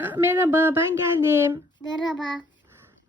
Aa, merhaba ben geldim. Merhaba.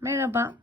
Merhaba.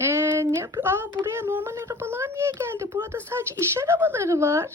Ee, ne yapıyor? Aa, buraya normal arabalar niye geldi? Burada sadece iş arabaları var.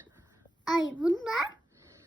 Ay bunlar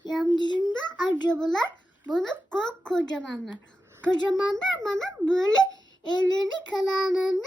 yancında arabalar bana ko kocamanlar. Kocamanlar bana böyle ellerini kanallarını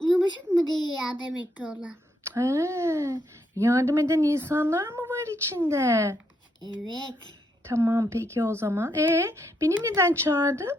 yumuşak mı diye yardım ediyorlar. He, yardım eden insanlar mı var içinde? Evet. Tamam peki o zaman. Ee, beni neden çağırdın?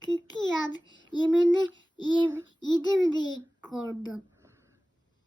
Çünkü ya yemeğini yem, yedi mi diye korktum.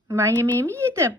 Ben yemeğimi yedim.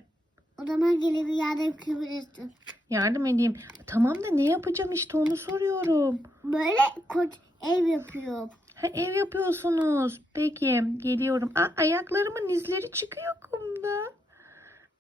O zaman gelip yardım edebilirsin. Yardım edeyim. Tamam da ne yapacağım işte onu soruyorum. Böyle koç ev yapıyor. Ha, ev yapıyorsunuz. Peki geliyorum. Aa, ayaklarımın izleri çıkıyor kumda.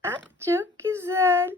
Aa, çok güzel.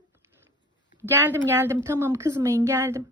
Geldim geldim tamam kızmayın geldim.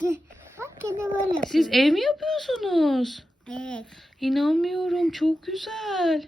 Ge- Bak gene böyle yapıyor. Siz ev mi yapıyorsunuz? Evet. İnanmıyorum çok güzel.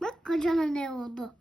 Bak kocaman ev oldu.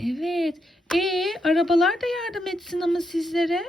Evet. Ee, arabalar da yardım etsin ama sizlere.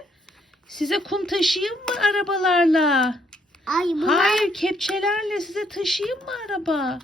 Size kum taşıyayım mı arabalarla? Ay bunlar Hayır kepçelerle size taşıyayım mı araba?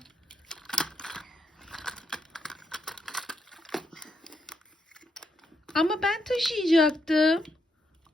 Ama ben taşıyacaktım.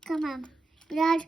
Tamam. Biraz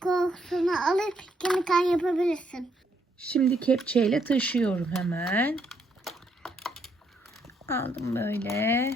kokusunu alıp kemikan yapabilirsin. Şimdi kepçeyle taşıyorum hemen. Aldım böyle.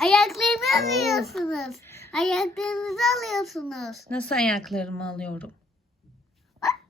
Ayaklarını alıyorsunuz. Ayaklarınızı alıyorsunuz. Nasıl ayaklarımı alıyorum?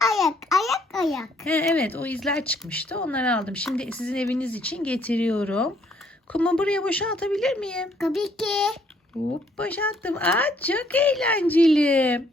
Ayak, ayak, ayak. He, evet o izler çıkmıştı. Onları aldım. Şimdi sizin eviniz için getiriyorum. Kumu buraya boşaltabilir miyim? Tabii ki. Hop boşalttım. Aa çok eğlenceli.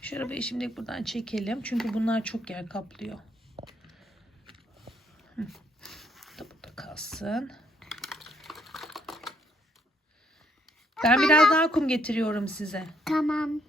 Şu arabayı şimdi buradan çekelim. Çünkü bunlar çok yer kaplıyor. Bu da burada kalsın. Ben biraz daha kum getiriyorum size. Tamam.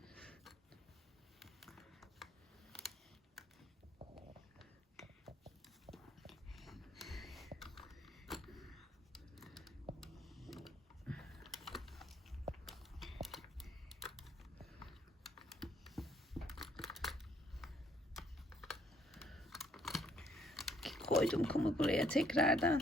Koydum kumu buraya tekrardan.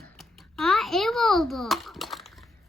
Aa ev oldu.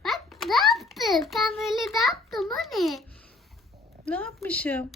Bak ne yaptın? Sen böyle ne yaptın? Bu ne? Ne yapmışım?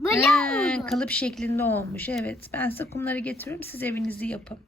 Böyle He, oldu. kalıp şeklinde olmuş. Evet. Ben size kumları getiriyorum. Siz evinizi yapın.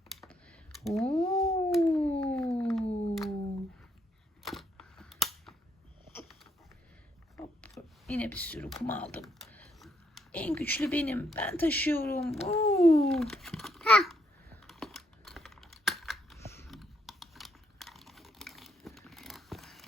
Oo. Hop. Yine bir sürü kum aldım. En güçlü benim. Ben taşıyorum. Oo. Hah.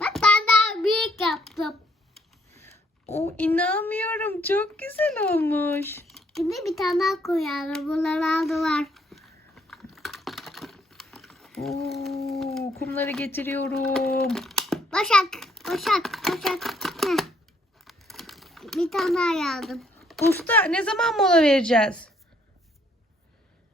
Bak ben daha büyük yaptım. O inanmıyorum. Çok güzel olmuş. Şimdi bir tane daha koyalım. Bunları aldılar. Oo, kumları getiriyorum. Başak, Başak, Başak. Heh. Bir tane daha aldım. Usta ne zaman mola vereceğiz?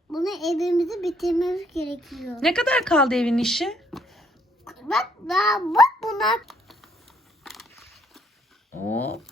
Bunu evimizi bitirmemiz gerekiyor. Ne kadar kaldı evin işi? Bak daha bak bunlar. Hop.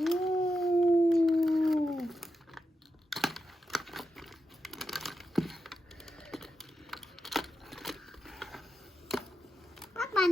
Oo.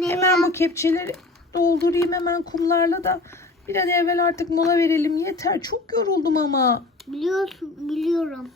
Evi Hemen bu kepçeleri doldurayım hemen kumlarla da bir an evvel artık mola verelim yeter. Çok yoruldum ama. Biliyorsun, biliyorum.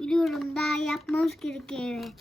Biliyorum daha yapmamız gerekiyor evi.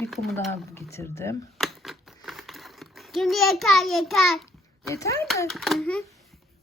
Bir kumu daha getirdim. Şimdi yeter yeter. Yeter mi? Hı hı.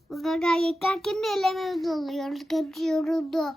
Bu kadar yeter. Şimdi elimizi doluyoruz. Kepçe yoruldu.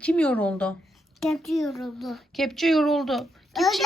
Kim yoruldu? Kepçe yoruldu. Kepçe yoruldu. Kepçe...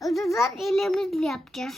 O zaman elimizle yapacağız.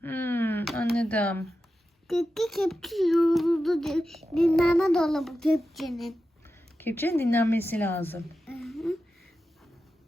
Hmm, anladım. Kepçe kepçe yoruldu. di- Dinlenme dolabı kepçenin. Kepçenin dinlenmesi lazım. Hı hı.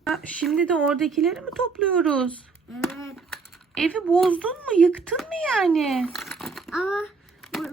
Ha, şimdi de oradakileri mi topluyoruz? Evet. Evi bozdun mu? Yıktın mı yani? Ama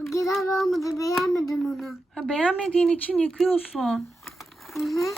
güzel olmadı. Beğenmedim onu. Ha, beğenmediğin için yıkıyorsun. Hı hı.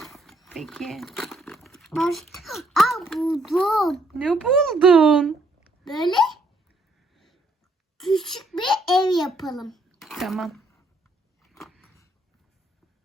Peki. Baş... Aa buldum. Ne buldun? Böyle küçük bir ev yapalım. Tamam.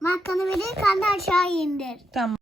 Markanı verirken de aşağı indir. Tamam.